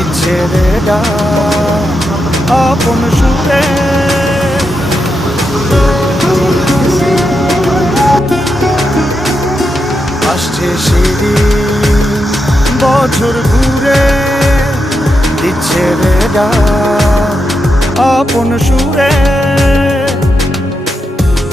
দিচ্ছে রে ডা আপন সুতে আসছে সিঁড়ি বছর ঘুরে দিচ্ছে রে ডা আপন সুরে।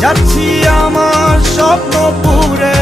যাচ্ছি আমার স্বপ্ন পুরে,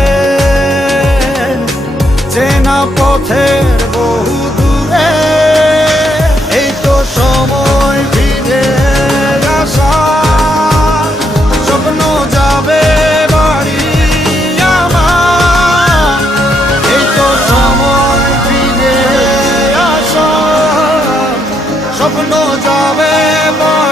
চেনা পথের বহু দূরে।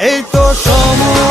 এই তো সময়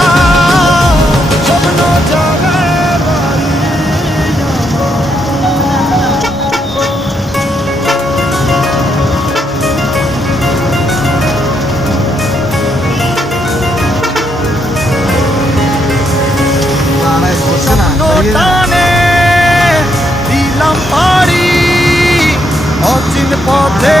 প্রাচীন পথে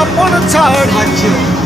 আপন ছাড়ি।